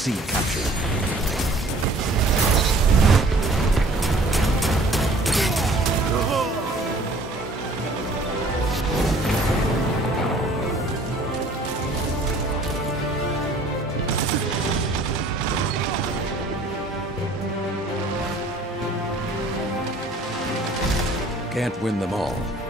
C captured. Can't win them all.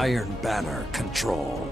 Iron Banner control.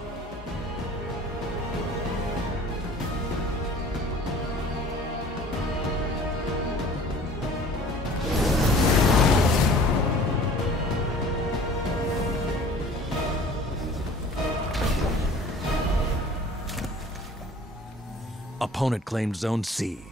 Opponent claimed Zone C.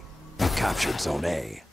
Captured Zone A.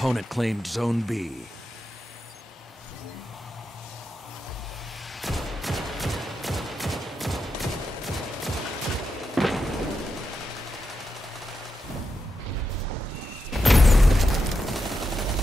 Opponent claimed Zone B.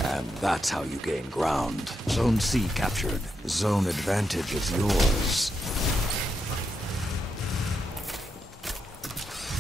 And that's how you gain ground. Zone C captured. Zone advantage is yours.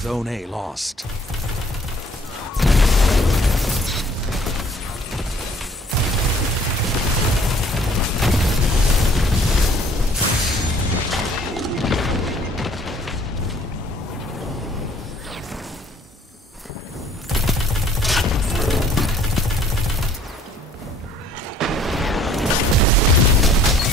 Zone A lost.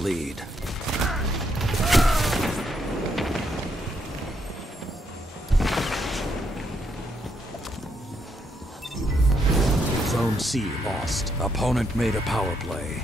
lead. Zone C lost. Opponent made a power play.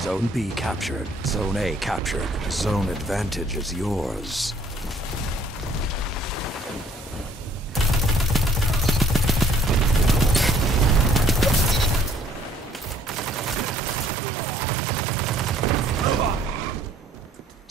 Zone B captured. Zone A captured. Zone advantage is yours.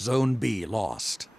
Zone B lost.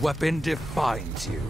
Weapon defines you.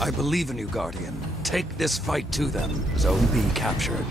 I believe in you, Guardian. Take this fight to them. Zone B captured.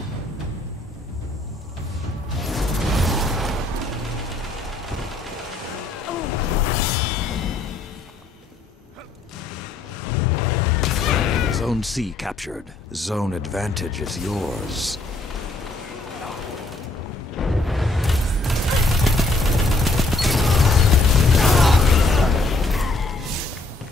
Zone C captured. Zone advantage is yours.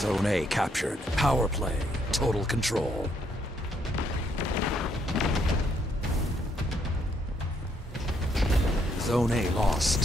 Zone A captured. Power play. Total control. Zone A lost.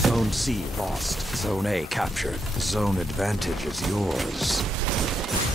Zone C lost. Zone A captured. Zone advantage is yours.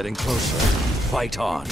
Getting closer. Fight on.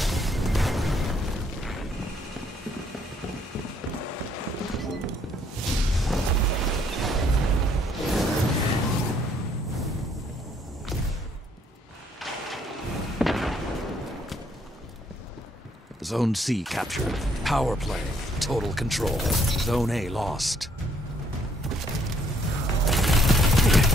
Zone C captured. Power play. Total control. Zone A lost.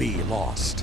Zone lost.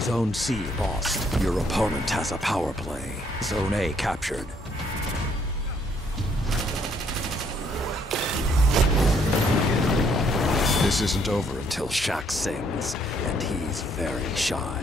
Zone C lost. Your opponent has a power play. Zone A captured. This isn't over until Shaxx sings, and he's very shy.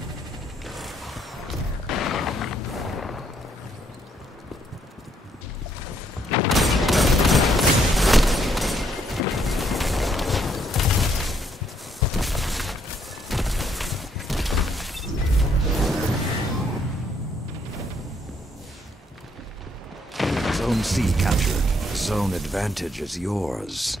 Zone C captured. Zone advantage is yours.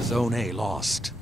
Zone A lost.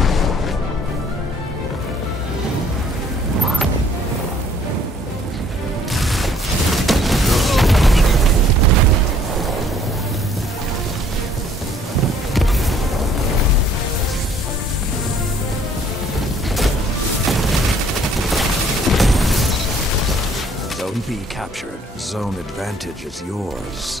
Captured. Zone advantage is yours.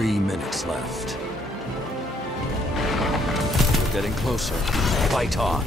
Three minutes left. We're getting closer. Fight on.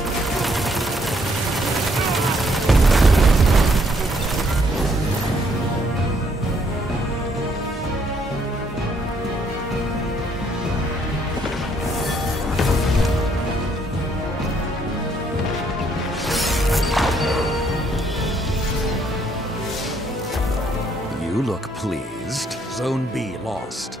Pleased. Zone B lost.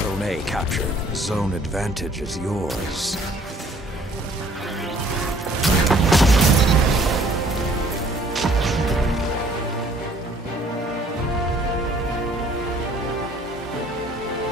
Zone A captured. Zone advantage is yours.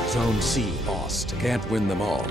Zone C lost. Can't win them all.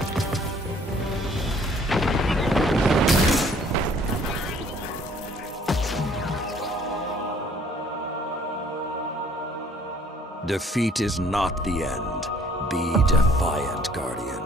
Defeat is not the end. Be defiant, Guardian.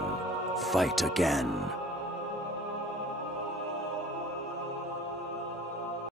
Fight again.